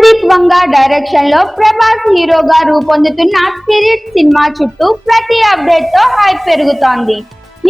వంగ డైరెక్షన్లో ప్రభాస్ హీరోగా రూపొందుతున్న స్పిరిట్ సినిమా చుట్టూ ప్రతి అప్డేట్తో హైప్ పెరుగుతోంది.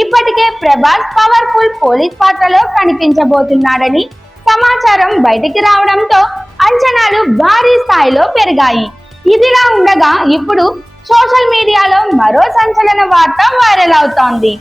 ఇప్పటికే ప్రభాస్ పవర్ఫుల్ పోలీస్ పాత్రలో కనిపించబోతున్నాడని సమాచారం బయటికి రావడంతో అంచనాలు భారీ స్థాయిలో పెరిగాయి. ఇదిలా ఉండగా ఇప్పుడు సోషల్ మీడియాలో మరో సంచలన వార్త వైరల్ అవుతోంది.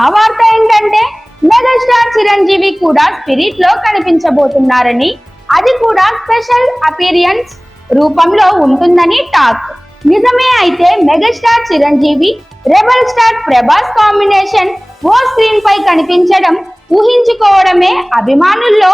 ఆ వార్త ఏంటంటే మెగాస్టార్ చిరంజీవి కూడా స్పిరిట్లో కనిపించబోతున్నారని అది కూడా స్పెషల్ అపీరియన్స్ రూపంలో ఉంటుందని టాక్. నిజమే అయితే megastar Chiranjeevi rebel star Prabhas combination ఓ స్క్రీన్ పై కనిపించడం ఊహించుకోవడమే అభిమానుల్లో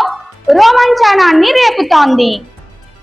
రోమాంచనాన్ని రేపుతోంది.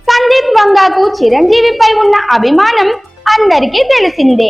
సందీప్ వంగాకు చిరంజీవిపై ఉన్న అభిమానం అందరికీ తెలిసిందే.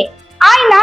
ఆయన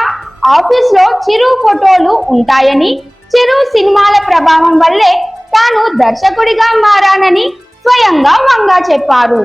ఆఫీస్లో చిరు ఫోటోలు ఉంటాయని చిరు సినిమాల ప్రభావం వల్లే తాను దర్శకుడిగా మారానని స్వయంగా వంగా చెప్పారు.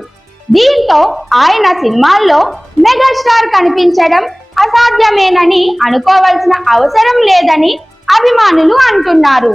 దీంతో ఆయన సినిమాల్లో మెగాస్టార్ కనిపించడం అసాధ్యమేనని అనుకోవాల్సిన అవసరం లేదని అభిమానులు అంటున్నారు.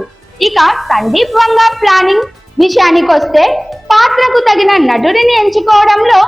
ఇక సందీప్ వంగ ప్లానింగ్ విషయానికొస్తే పాత్రకు తగిన నటుడిని ఎంచుకోవడంలో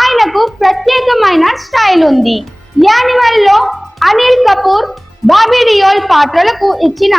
ఆయనకు ప్రత్యేకమైన స్టైల్ ఉంది. యానిమల్లో అనిల్ కపూర్ బాబీ డియోల్ పాత్రలకు ఇచ్చిన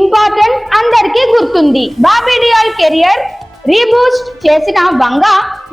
ఇంపార్టెన్స్ అందరికీ గుర్తుంది. బాబీ డియోల్ కెరియర్ రీబూస్ట్ చేసిన వంగ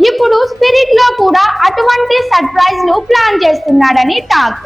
ఇప్పుడు స్పిరిట్లో కూడా అటువంటి సర్ప్రైజ్ను ప్లాన్ చేస్తున్నాడని టాక్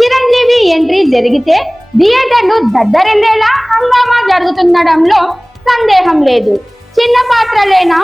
చిరంజీవి ఎంట్రీ జరిగితే థియేటర్లు దద్దరెల్లేలా హంగామా జరుగుతుండడంలో సందేహం లేదు. చిన్న పాత్రలైన?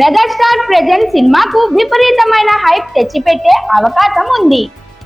మెగాస్టార్ ప్రెజెంట్ సినిమాకు విపరీతమైన హైప్ తెచ్చిపెట్టే అవకాశం ఉంది.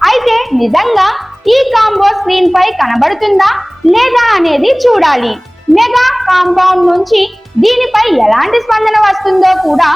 అయితే నిజంగా ఈ కాంబో స్క్రీన్ పై కనబడుతుందా? లేదా అనేది చూడాలి. మెగా కాంపౌండ్ నుంచి దీనిపై ఎలాంటి స్పందన వస్తుందో కూడా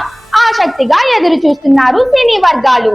ఆసక్తిగా ఎదురు చూస్తున్నారు సినీ వర్గాలు.